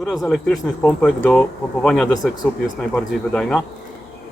Która z elektrycznych pompek do pompowania desek SUP jest najbardziej wydajna?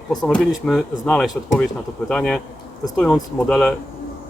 Postanowiliśmy znaleźć odpowiedź na to pytanie, testując modele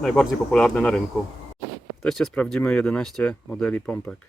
najbardziej popularne na rynku. W teście sprawdzimy 11 modeli pompek.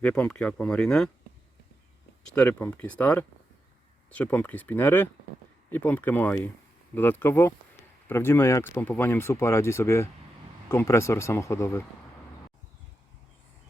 Dwie pompki Aquamariny, cztery pompki Star, trzy pompki Spinery i pompkę Moai. Dodatkowo sprawdzimy jak z pompowaniem supa radzi sobie kompresor samochodowy.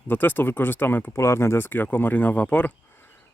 Do testu wykorzystamy popularne deski Aquamarina Vapor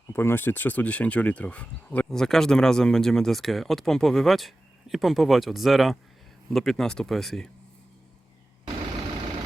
o pojemności 310 litrów. Za- każdym razem będziemy deskę odpompowywać i pompować od 0 do 15 psi.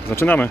Zaczynamy!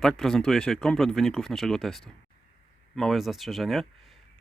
Tak prezentuje się komplet wyników naszego testu. Małe zastrzeżenie,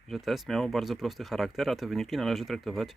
że test miał bardzo prosty charakter, a te wyniki należy traktować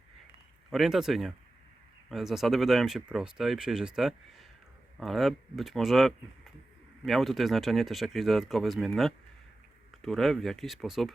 orientacyjnie. Zasady wydają się proste i przejrzyste, ale być może miały tutaj znaczenie też jakieś dodatkowe zmienne, które w jakiś sposób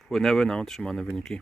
wpłynęły na otrzymane wyniki.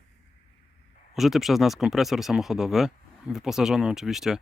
Użyty przez nas kompresor samochodowy, wyposażony oczywiście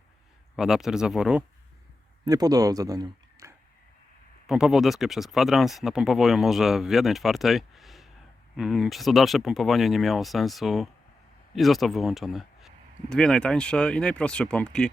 w adapter zaworu, nie podołał zadaniu. Pompował deskę przez kwadrans, napompował ją może w 1 czwartej. Mm, Przez to dalsze pompowanie nie miało sensu i został wyłączony. Dwie najtańsze i najprostsze pompki,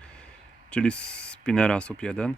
czyli Spinera Sub 1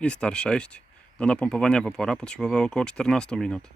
i Star 6 do napompowania wapora potrzebowały około 14 minut.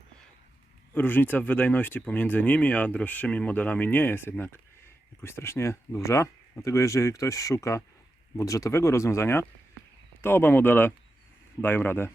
Różnica w wydajności pomiędzy nimi a droższymi modelami nie jest jednak jakoś strasznie duża. Dlatego jeżeli ktoś szuka budżetowego rozwiązania, to oba modele dają radę.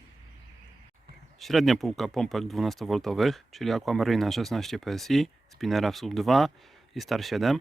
Średnia półka pompek 12V, czyli Aquamarina 16 PSI, Spinera Sub 2 i Star 7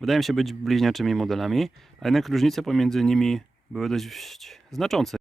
wydają się być bliźniaczymi modelami, a jednak różnice pomiędzy nimi były dość znaczące.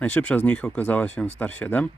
Najszybsza z nich okazała się Star 7,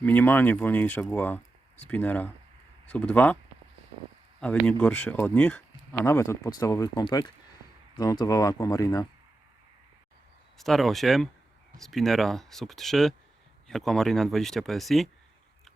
minimalnie wolniejsza była Spinera Sub 2, a wynik gorszy od nich, a nawet od podstawowych pompek zanotowała Aquamarina. Star 8, Spinera Sub 3 i Aquamarina 20 PSI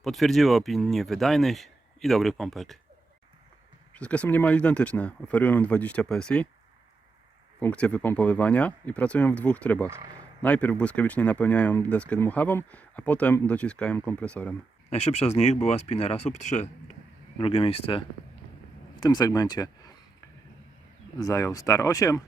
potwierdziły opinię wydajnych i dobrych pompek. Wszystkie są niemal identyczne. Oferują 20 PSI, funkcję wypompowywania i pracują w dwóch trybach. Najpierw błyskawicznie napełniają deskę dmuchawą, a potem dociskają kompresorem. Najszybsza z nich była Spinera Sub 3. Drugie miejsce w tym segmencie zajął Star 8,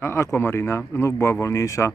a Aquamarina znów była wolniejsza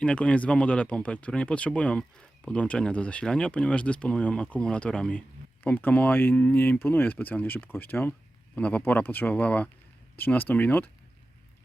i na koniec dwa modele pompek, które nie potrzebują podłączenia do zasilania, ponieważ dysponują akumulatorami. Pompka Moai nie imponuje specjalnie szybkością, bo na Vapora potrzebowała 13 minut,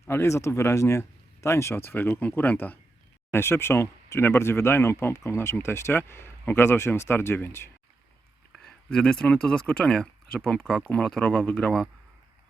ale jest za to wyraźnie tańsza od swojego konkurenta. Najszybszą, czyli najbardziej wydajną pompką w naszym teście okazał się Star 9. Z jednej strony to zaskoczenie, że pompka akumulatorowa wygrała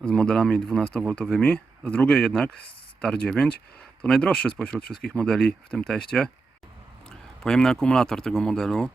z modelami 12V, z drugiej jednak Star 9 to najdroższy spośród wszystkich modeli w tym teście. Pojemny akumulator tego modelu,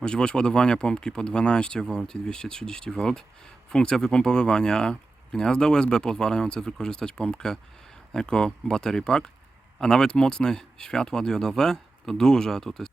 możliwość ładowania pompki po 12V i 230V, funkcja wypompowywania, gniazda USB pozwalające wykorzystać pompkę jako battery pack, a nawet mocne światła diodowe to duże atuty.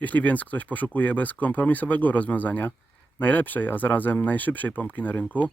Jeśli więc ktoś poszukuje bezkompromisowego rozwiązania, najlepszej, a zarazem najszybszej pompki na rynku,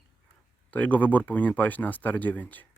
to jego wybór powinien paść na Star 9.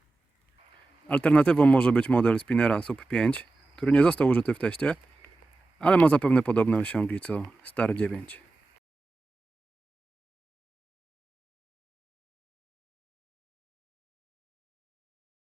Alternatywą może być model Spinera Sub 5, który nie został użyty w teście, ale ma zapewne podobne osiągi co Star 9.